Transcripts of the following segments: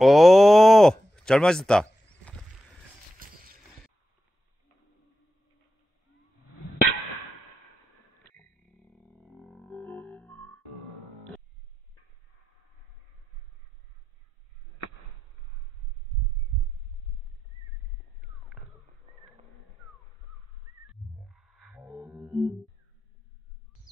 오, 잘 맞았다.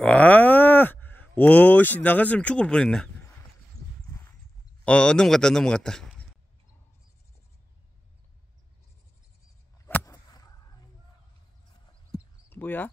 와, 와, 씨, 나갔으면 죽을 뻔했네. 어, 어, 넘어갔다, 넘어갔다. 뭐야?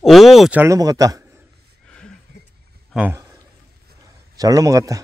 오, 잘 넘어갔다. 어, 잘 넘어갔다.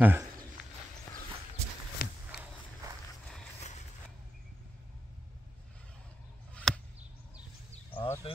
어.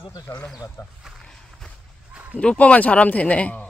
이것도 잘 넘어갔다. 오빠만 잘하면 되네. 어.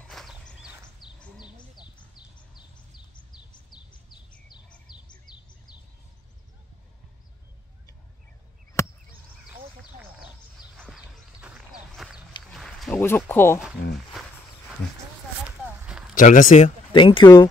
요거 좋고. 잘 가세요. 땡큐.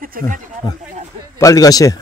빨리 가세요.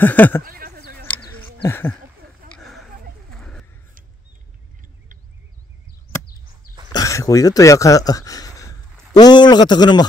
아이고, 이것도 오, 올라갔다, 그러면.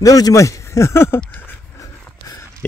내려오지 마.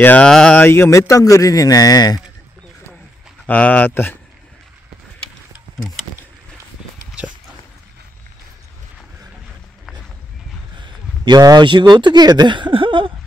야, 이거 몇단 거리네. 아, 따. 야, 이거 어떻게 해야 돼?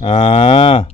아.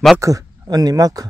마크, 언니, 마크.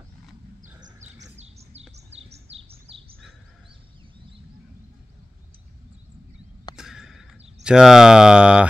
자,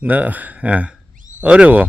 너, 예, 어려워.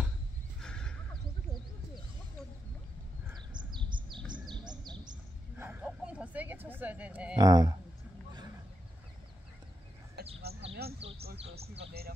조금 더 세게 쳤 어.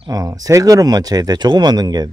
어, 세 그릇만 쳐야 돼. 조금만 넘겨야 돼.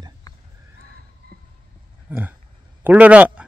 어. 굴러라. 아.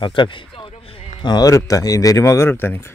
아깝이. 어, 어렵다. 이 내리막 어렵다니까.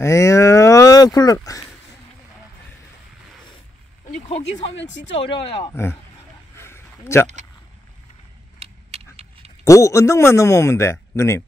에휴, 굴러. 아니 거기 서면 진짜 어려워요. 자. 고 언덕만 넘어오면 돼, 누님.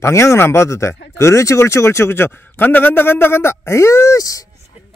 방향은 안 봐도 돼. 그렇지, 그렇지, 그렇지, 그렇지. 간다, 간다, 간다, 간다. 에휴, 씨.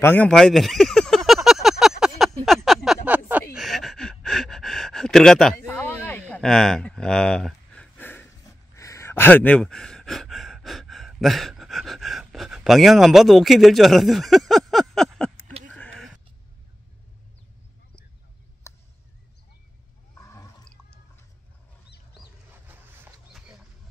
방향 봐야 되네. 들어갔다. 아, 아. 아, 내, 나, 방향 안 봐도 오케이 될 줄 알았는데.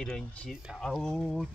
이런 지, 아우.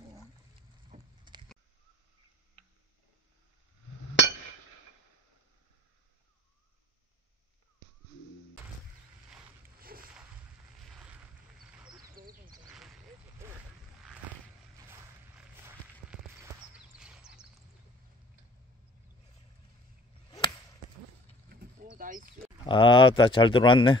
Nice. 아, 나 잘 들어왔네. 오빠는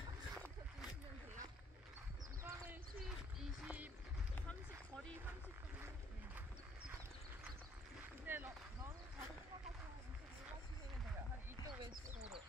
10, 20, 30 거리 30 정도. 근데 너 너는 자꾸 생각하지 말고 이렇게 올라치시면 돼요. 한 이쪽 왼쪽으로.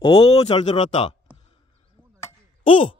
오, 잘 들어왔다. 오!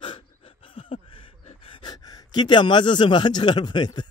기때 안 맞았으면 한척할 뻔했다.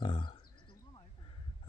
아.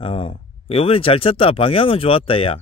어. 어. 요번에 잘 쳤다. 방향은 좋았다, 야.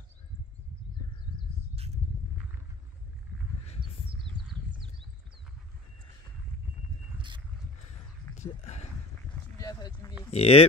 준비하세요, 준비. 예.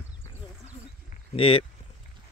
예.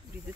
우리 늦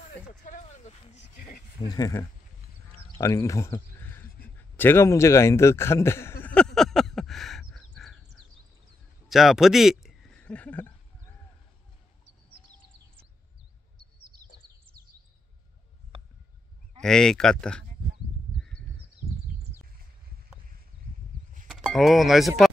아니 뭐 제가 문제가 아닌 듯한데. 자 버디. 에이 깠다. 오 나이스 파.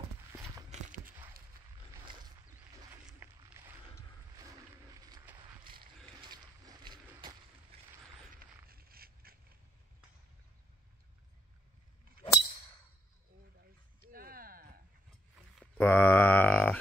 와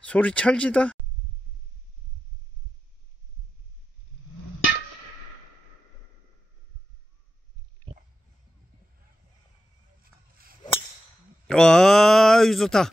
소리 찰지다. 와, 이거 좋다.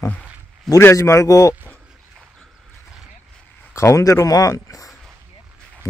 아, 무리하지 말고 가운데로만.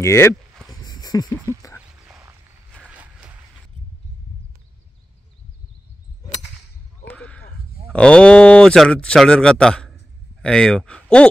예. 오, 잘, 잘 들어갔다. 에휴. 오!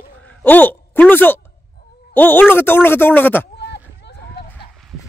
오! 굴러서! 오, 올라갔다, 올라갔다, 올라갔다.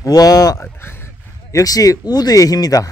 와, 역시 우드의 힘이다.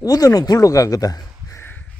우드는 굴러가거든.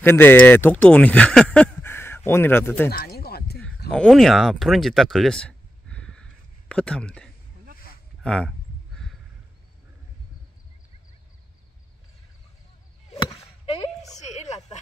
근데 독도 온이다. 온이라도 돼. 아닌 것 같아. 아, 온이야. 프렌지 딱 걸렸어. 퍼트하면 돼. 아. 에이씨, 일 났다.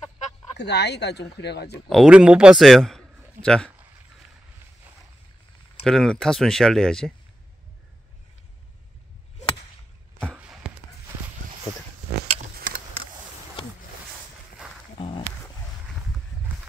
그 아이가 좀 그래가지고. 어, 우린 못 봤어요. 자. 그러면 타순 씨할래야지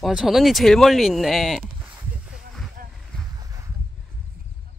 와, 전 언니 제일 멀리 있네.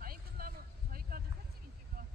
아이 끝나면 저희까지 세팀 있을 것 같아.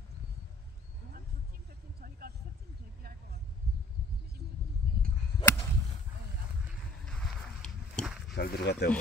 한두팀 세팀 저희까지 세팀 대기할 것 같아. 잘 들어갔다, 고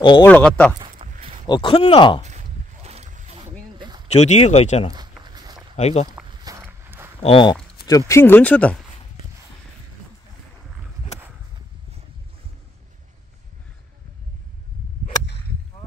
어, 올라갔다. 어, 컸나? 안 보이는데? 저 뒤에가 있잖아. 아이가? 어, 저 핀 근처다.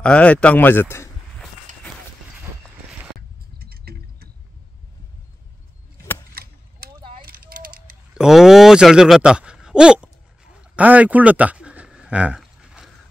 아이, 딱 맞았다. 오, 잘 들어갔다. 오! 아이, 굴렀다. 아.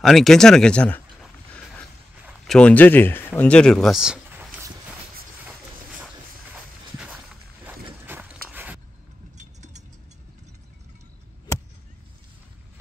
아니, 괜찮아, 괜찮아. 저 언저리, 언저리로 갔어.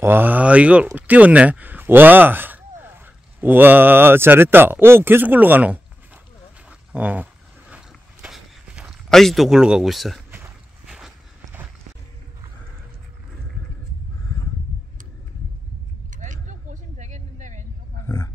와, 이거 띄웠네. 와, 와, 잘했다. 오, 계속 굴러가노. 어. 아직도 굴러가고 있어. 왼쪽 보시면 되겠는데 왼쪽 가면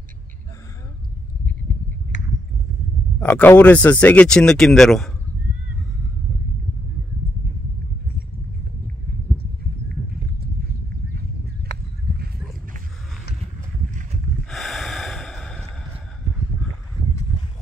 아까 그래서 세게 친 느낌대로.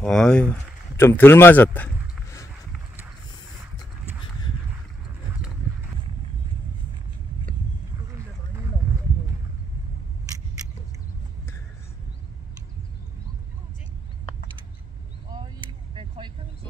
아유, 좀 덜 맞았다. 거의 네 거의 평지.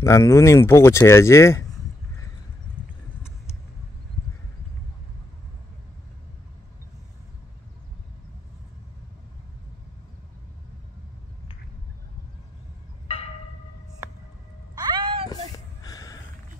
난 누님 보고 쳐야지.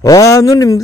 와, 누님.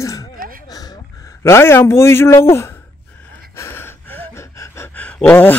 라이 안 보여주려고. 와.